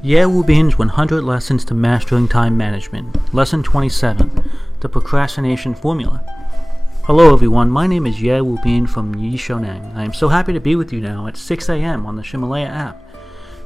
Ye Wubin's 100 Lessons to Mastering Time Management, Lesson 27, The Procrastination Formula. Hello everyone, my name is Ye Bin from Yixiaoneng. I am so happy to be with you now at 6 a.m. on the Ximalaya app.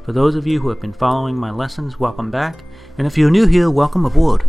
For those of you who have been following my lessons, welcome back, and if you're new here, welcome aboard.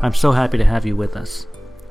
I'm so happy to have you with us.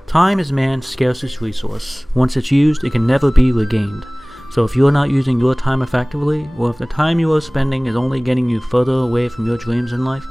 Time is man's scarcest resource. Once it's used, it can never be regained. So if you're not using your time effectively, or if the time you are spending is only getting you further away from your dreams in life,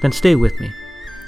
then stay with me.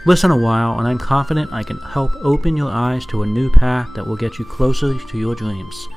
Listen a while, and I'm confident I can help open your eyes to a new path that will get you closer to your dreams.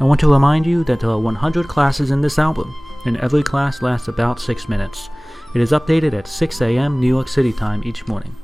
I want to remind you that there are 100 classes in this album, and every class lasts about 6 minutes. It is updated at 6 a.m. New York City time each morning.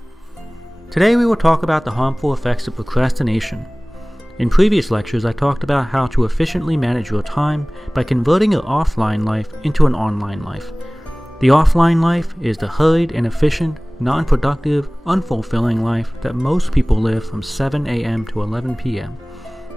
Today we will talk about the harmful effects of procrastination. In previous lectures, I talked about how to efficiently manage your time by converting your offline life into an online life. The offline life is the hurried, inefficient, non productive, unfulfilling life that most people live from 7 a.m. to 11 p.m.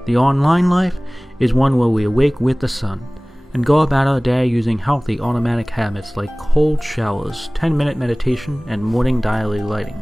The online life is one where we awake with the sun and go about our day using healthy automatic habits like cold showers, 10 minute meditation, and morning diary lighting.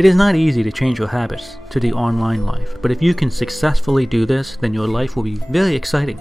It is not easy to change your habits to the online life, but if you can successfully do this, then your life will be very exciting.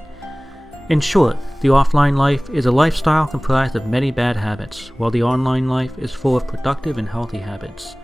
In short, the offline life is a lifestyle comprised of many bad habits, while the online life is full of productive and healthy habits.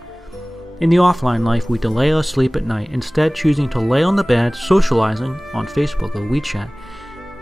In the offline life, we delay our sleep at night, instead choosing to lay on the bed socializing on Facebook or WeChat.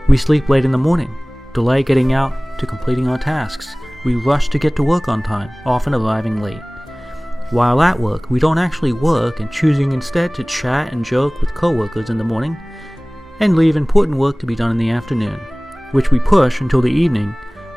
We sleep late in the morning, delay getting out to completing our tasks. We rush to get to work on time, often arriving late. While at work, we don't actually work and choosing instead to chat and joke with coworkers in the morning and leave important work to be done in the afternoon, which we push until the evening,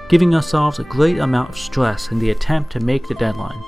giving ourselves a great amount of stress in the attempt to make the deadline.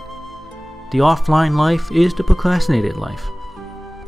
The offline life is the procrastinated life.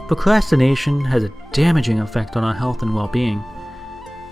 Procrastination has a damaging effect on our health and well being.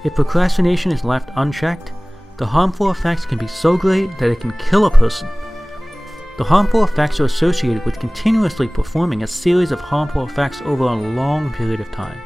If procrastination is left unchecked, the harmful effects can be so great that it can kill a person. The harmful effects are associated with continuously performing a series of harmful effects over a long period of time.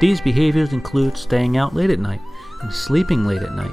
These behaviors include staying out late at night and sleeping late at night,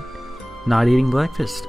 not eating breakfast,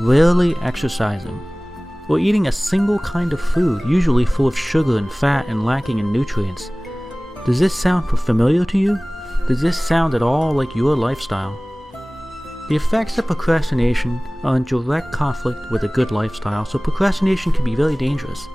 rarely exercising, or eating a single kind of food, usually full of sugar and fat and lacking in nutrients. Does this sound familiar to you? Does this sound at all like your lifestyle? The effects of procrastination are in direct conflict with a good lifestyle, so procrastination can be very dangerous.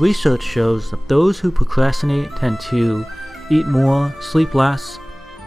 Research shows that those who procrastinate tend to eat more, sleep less,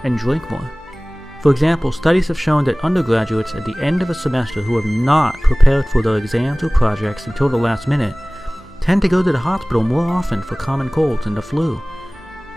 and drink more. For example, studies have shown that undergraduates at the end of a semester who have not prepared for their exams or projects until the last minute tend to go to the hospital more often for common colds and the flu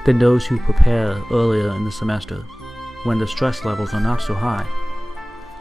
than those who prepare earlier in the semester when the stress levels are not so high.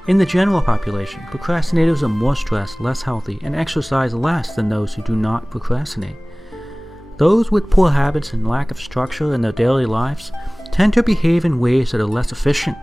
In the general population, procrastinators are more stressed, less healthy, and exercise less than those who do not procrastinate. Those with poor habits and lack of structure in their daily lives tend to behave in ways that are less efficient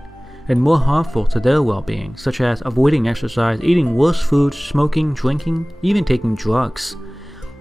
and more harmful to their well being, such as avoiding exercise, eating worse foods, smoking, drinking, even taking drugs.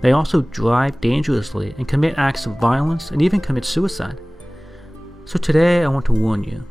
They also drive dangerously and commit acts of violence and even commit suicide. So today I want to warn you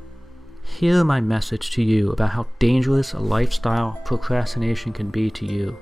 hear my message to you about how dangerous a lifestyle procrastination can be to you.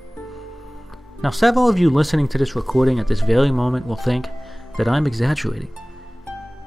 Now, several of you listening to this recording at this very moment will think that I'm exaggerating,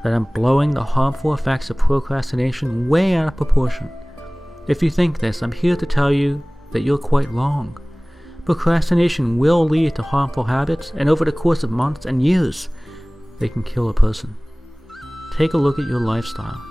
that I'm blowing the harmful effects of procrastination way out of proportion. If you think this, I'm here to tell you that you're quite wrong. Procrastination will lead to harmful habits, and over the course of months and years, they can kill a person. Take a look at your lifestyle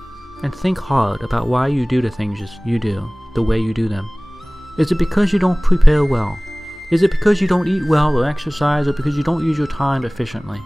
and think hard about why you do the things you do the way you do them. Is it because you don't prepare well? Is it because you don't eat well or exercise or because you don't use your time efficiently?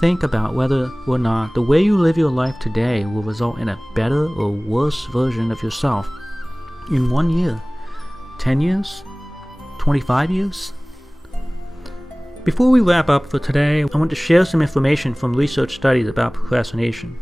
Think about whether or not the way you live your life today will result in a better or worse version of yourself in one year, 10 years, 25 years. Before we wrap up for today, I want to share some information from research studies about procrastination.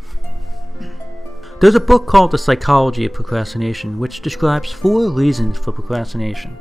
There's a book called The Psychology of Procrastination, which describes four reasons for procrastination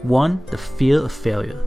1. The fear of failure.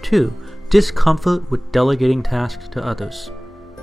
2. Discomfort with delegating tasks to others.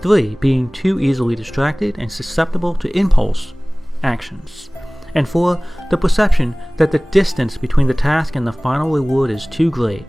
3. Being too easily distracted and susceptible to impulse actions. And 4. The perception that the distance between the task and the final reward is too great.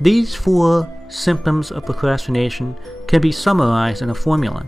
These four symptoms of procrastination can be summarized in a formula.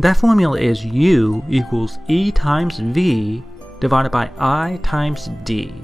That formula is U equals E times V divided by I times D.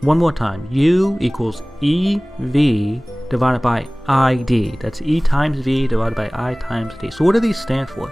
One more time, U equals EV divided by ID. That's E times V divided by I times D. So what do these stand for?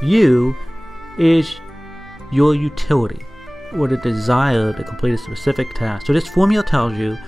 U is your utility or the desire to complete a specific task. So this formula tells you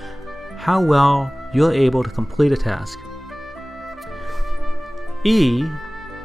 how well you're able to complete a task. E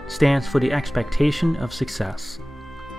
stands for the expectation of success.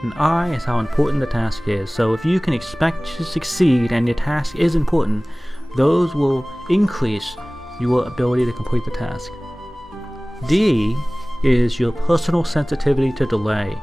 And I is how important the task is. So if you can expect to succeed and your task is important, those will increase your ability to complete the task. D is your personal sensitivity to delay.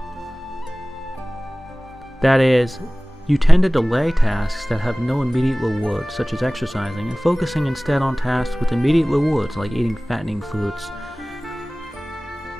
That is, you tend to delay tasks that have no immediate rewards, such as exercising, and focusing instead on tasks with immediate rewards, like eating fattening foods.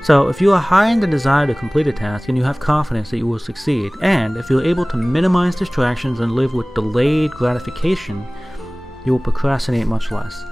So, if you are high in the desire to complete a task and you have confidence that you will succeed, and if you're able to minimize distractions and live with delayed gratification, you will procrastinate much less.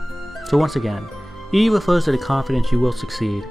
So, once again, E refers to the confidence you will succeed,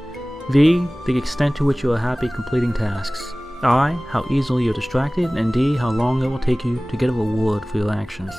V, the extent to which you are happy completing tasks, I, how easily you're distracted, and D, how long it will take you to get a reward for your actions.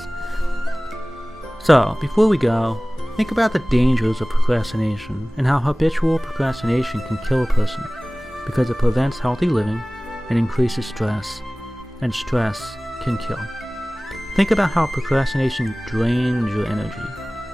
So, before we go, Think about the dangers of procrastination and how habitual procrastination can kill a person because it prevents healthy living and increases stress, and stress can kill. Think about how procrastination drains your energy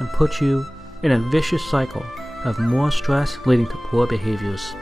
and puts you in a vicious cycle of more stress leading to poor behaviors.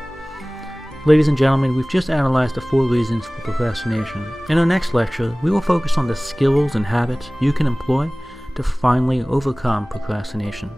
Ladies and gentlemen, we've just analyzed the four reasons for procrastination. In our next lecture, we will focus on the skills and habits you can employ to finally overcome procrastination.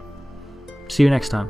See you next time.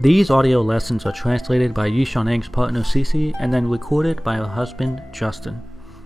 These audio lessons are translated by Yixiaoneng's partner Cece and then recorded by her husband Justin.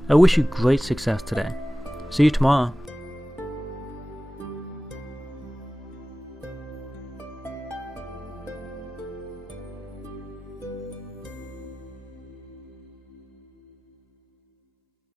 I wish you great success today. See you tomorrow.